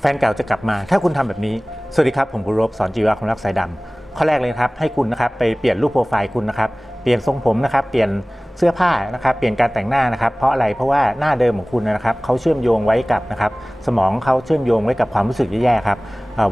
แฟนเก่าจะกลับมา ถ้าคุณทำแบบนี้ สวัสดีครับ ผมกุรบสอนจีวาคนรักสายดำข้อแรกเลยครับให้คุณนะครับไปเปลี่ยนรูปโปรไฟล์คุณนะครับ เปลี่ยนทรงผมนะครับ เปลี่ยนเสื้อผ้านะครับ เปลี่ยนการแต่งหน้านะครับ เพราะอะไร เพราะว่าหน้าเดิมของคุณนะครับเขาเชื่อมโยงไว้กับนะครับสมองเขาเชื่อมโยงไว้กับความรู้สึกแย่ๆครับ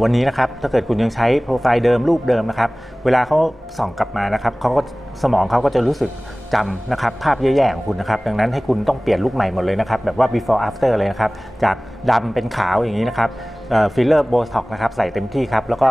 วันนี้นะครับถ้าเกิดคุณยังใช้โปรไฟล์เดิมรูปเดิมนะครับ เวลาเขาส่องกลับมานะครับเขาก็สมองเขาก็จะรู้สึก จำนะครับภาพแย่ๆของคุณนะครับดังนั้นให้คุณต้องเปลี่ยนลุคใหม่หมดเลยนะครับแบบว่า before after เลยนะครับจากดำเป็นขาวอย่างนี้นะครับฟิลเลอร์โบท็อกนะครับใส่เต็มที่ครับแล้วก็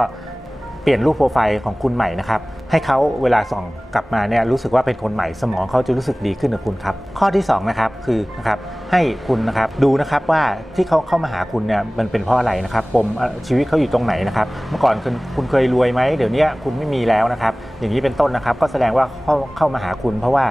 ปลี่ยนรูปโปรไฟล์ของคุณใหม่นะครับ ให้เขาเวลาส่องกลับมาเนี่ยรู้สึกว่าเป็นคนใหม่สมองเขาจะรู้สึกดีขึ้นกับคุณครับ ข้อที่สองนะครับคือนะครับให้คุณนะครับดูนะครับว่าที่เขาเข้ามาหาคุณเนี่ยมันเป็นเพราะอะไรนะครับปมชีวิตเขาอยู่ตรงไหนนะครับเมื่อก่อนคุณคุณเคยรวยไหมเดี๋ยวนี้คุณไม่มีแล้วนะครับ อย่างนี้เป็นต้นนะครับ ก็แสดงว่าเข้าเข้ามาหาคุณ เพราะว่า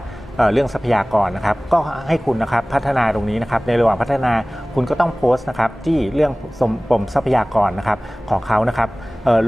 เรื่องทรัพยากรนะครับ ก็ให้คุณนะครับพัฒนาตรงนี้นะครับ ในระหว่างพัฒนาคุณก็ต้องโพสต์นะครับที่เรื่องสมปมทรัพยากรนะครับของเขานะครับ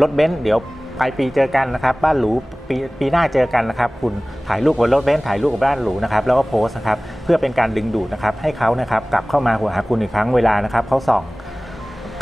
รถเบนซ์เดี๋ยวปลายปีเจอกันนะครับ บ้านหรูปีปีหน้าเจอกันนะครับ คุณถ่ายรูปกับรถเบนซ์ถ่ายรูปกับบ้านหรูนะครับแล้วก็โพสต์นะครับเพื่อเป็นการดึงดูดนะครับให้เขานะครับกลับเข้ามาหัวหาคุณอีกครั้งเวลานะครับเขาส่อง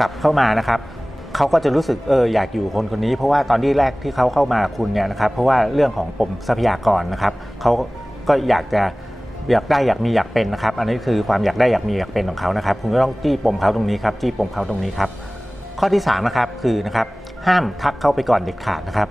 กลับเข้ามานะครับเขาก็จะรู้สึกเอออยากอยู่คนคนนี้ เพราะว่าตอนที่แรกที่เขาเข้ามาคุณเนี่ยนะครับเพราะว่าเรื่องของปมทรัพยากรนะครับเขา ก็อยากจะอยากได้อยากมีอยากเป็นนะครับ อันนี้คือความอยากได้อยากมีอยากเป็นของเขานะครับ คุณก็ต้องจี้ปมเขาตรงนี้ครับจี้ปมเขาตรงนี้ครับ ข้อที่3นะครับคือนะครับห้ามทักเข้าไปก่อนเด็ดขาดนะครับ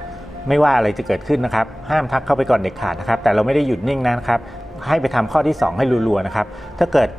ไม่ว่าอะไรจะเกิดขึ้นนะครับ ห้ามทักเข้าไปก่อนเด็ดขาดนะครับ แต่เราไม่ได้หยุดนิ่งนะครับ ให้ไปทำข้อที่ 2 ให้รัวๆนะครับ ถ้าเกิด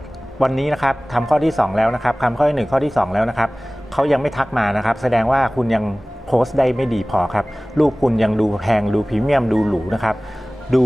วันนี้นะครับทำข้อที่ 2 แล้วนะครับทำข้อที่ 1 ข้อที่ 2 แล้วนะครับเขายังไม่ทักมานะครับ แสดงว่าคุณยังโพสต์ได้ไม่ดีพอครับรูปคุณยังดูแพงดูพรีเมียมดูหรูนะครับ ดู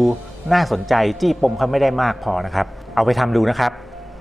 น่าสนใจจี้ปมเขาไม่ได้มากพอนะครับ เอาไปทำดูนะครับ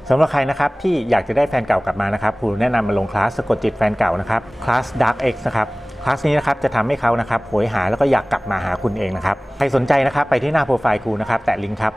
สำหรับใครนะครับที่อยากจะได้แฟนเก่ากลับมานะครับครูแนะนำมาลงคลาสสะกดจิตแฟนเก่านะครับคลาส Dark X นะครับคลาสนี้นะครับจะทำให้เขานะครับโหยหาแล้วก็อยากกลับมาหาคุณเองนะครับใครสนใจนะครับไปที่หน้าโปรไฟล์ครูนะครับแตะลิงก์ครับ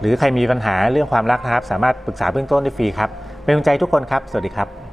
หรือใครมีปัญหาเรื่องความรักนะครับ สามารถปรึกษาเบื้องต้นได้ฟรีครับเป็นกำลังใจทุกคนครับ สวัสดีครับ